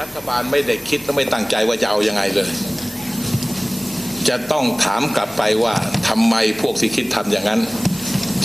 รัฐบาลไม่ได้คิดและไม่ตั้งใจว่าจะเอายังไงเลย จะต้องถามกลับไปว่าทำไมพวกที่คิดทำอย่างนั้น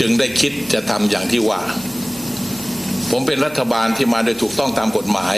จึงได้คิดจะทำอย่างที่ว่า ผมเป็นรัฐบาลที่มาโดยถูกต้องตามกฎหมาย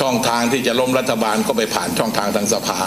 ช่องทางที่จะล้มรัฐบาลก็ไปผ่านช่องทางทางสภา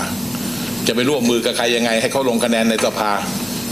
จะไปร่วมมือกับใครยังไง ให้เขาลงคะแนนในสภา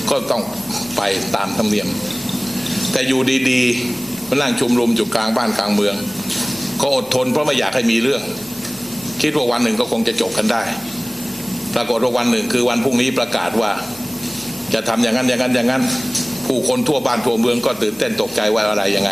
ก็ต้องไปตามธรรมเนียม แต่อยู่ดีๆมานั่งชุมนุมอยู่กลางบ้านกลางเมือง ก็อดทนเพราะไม่อยากให้มีเรื่อง คิดว่าวันหนึ่งก็คงจะจบกันได้ ปรากฏว่าวันหนึ่งคือวันพรุ่งนี้ประกาศว่า จะทำอย่างนั้นอย่างนั้นอย่างนั้น ผู้คนทั่วบ้านทั่วเมืองก็ตื่นเต้นตกใจว่าอะไรยังไง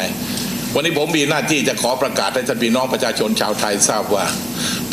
วันนี้ผมมีหน้าที่จะขอประกาศให้ท่านพี่น้องประชาชนชาวไทยทราบว่า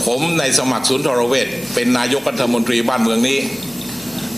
ผมในสมัครศูนย์ทรเวชเป็นนายกรัฐมนตรีบ้านเมืองนี้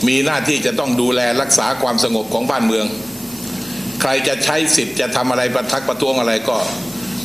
มีหน้าที่จะต้องดูแลรักษาความสงบของบ้านเมือง ใครจะใช้สิทธิ์จะทำอะไรประทักประท้วงอะไรก็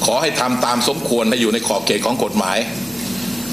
ขอให้ทำตามสมควรให้อยู่ในขอบเขตของกฎหมาย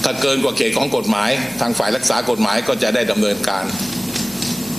ถ้าเกินกว่าเขตของกฎหมาย ทางฝ่ายรักษากฎหมายก็จะได้ดำเนินการ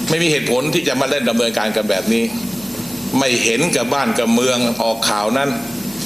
ไม่มีเหตุผลที่จะมาเล่นดำเนินการกันแบบนี้ ไม่เห็นกับบ้านกับเมืองออกข่าวนั้น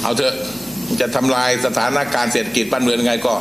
เอาเถอะจะทำลายสถานการณ์เศรษฐกิจบ้านเมืองยังไงก็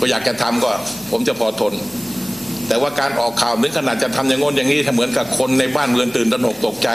ก็อยากจะทำก็ ผมจะพอทน แต่ว่าการออกข่าวถึงขนาดจะทำอย่างงนอย่างนี้เหมือนกับคนในบ้านเรือนตื่นตระหนกตกใจ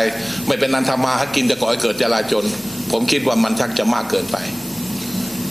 ไม่เป็นนันทำมาหากินจะก่อให้เกิดจลาจล ผมคิดว่ามันชักจะมากเกินไป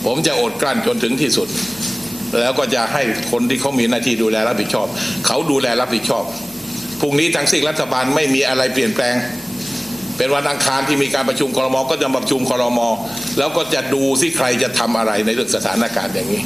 ผมจะอดกลั้นจนถึงที่สุด แล้วก็จะให้คนที่เขามีหน้าที่ดูแลรับผิดชอบ เขาดูแลรับผิดชอบพรุ่งนี้ทางซีกรัฐบาลไม่มีอะไรเปลี่ยนแปลง เป็นวันอังคารที่มีการประชุมคอรมอก็จะประชุมคอรมอแล้วก็จะดูที่ใครจะทำอะไรในเรื่องสถานการณ์อย่างนี้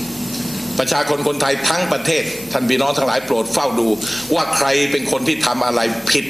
ประชาชนคนไทยทั้งประเทศท่านพี่น้องทั้งหลายโปรดเฝ้าดู ว่าใครเป็นคนที่ทำอะไรผิด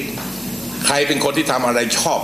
ใครเป็นคนที่ทำอะไรชอบ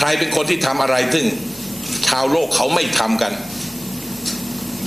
ใครเป็นคนที่ทำอะไรซึ่งชาวโลกเขาไม่ทำกัน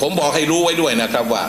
ผมบอกให้รู้ไว้ด้วยนะครับว่า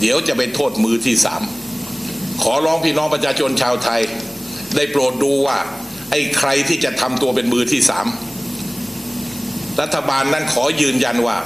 เดี๋ยวจะไปโทษมือที่สามขอร้องพี่น้องประชาชนชาวไทย ได้โปรดดูว่า ไอ้ใครที่จะทำตัวเป็นมือที่สามรัฐบาลนั้นขอยืนยันว่า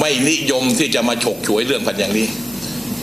ไม่นิยมที่จะมาฉกฉวยเรื่องพันอย่างนี้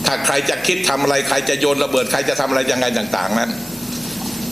ถ้าใครจะคิดทำอะไรใครจะโยนระเบิดใครจะทำอะไรยังไงต่าง ๆ นั้น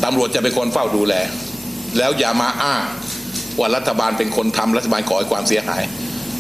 ตำรวจจะเป็นคนเฝ้าดูแล แล้วอย่ามาอ้าง ว่ารัฐบาลเป็นคนทำรัฐบาลก่อให้ความเสียหาย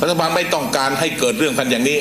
รัฐบาลไม่ต้องการให้เกิดเรื่องพันอย่างนี้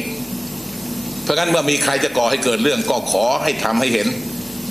เพราะงั้นเมื่อมีใครจะก่อให้เกิดเรื่องก็ขอให้ทำให้เห็น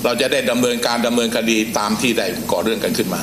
เราจะได้ดำเนินการดำเนินคดีตามที่ได้ก่อเรื่องกันขึ้นมา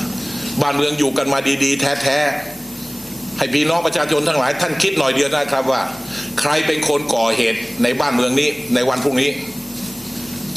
บ้านเมืองอยู่กันมาดีๆ แท้ๆให้พี่น้องประชาชนทั้งหลาย ท่านคิดหน่อยเดียวนะครับว่า ใครเป็นคนก่อเหตุในบ้านเมืองนี้ในวันพรุ่งนี้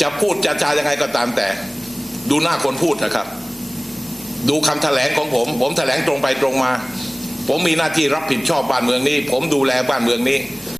จะพูดจะจายังไงก็ตามแต่ ดูหน้าคนพูดนะครับ ดูคำแถลงของผม ผมแถลงตรงไปตรงมา ผมมีหน้าที่รับผิดชอบบ้านเมืองนี้ ผมดูแลบ้านเมืองนี้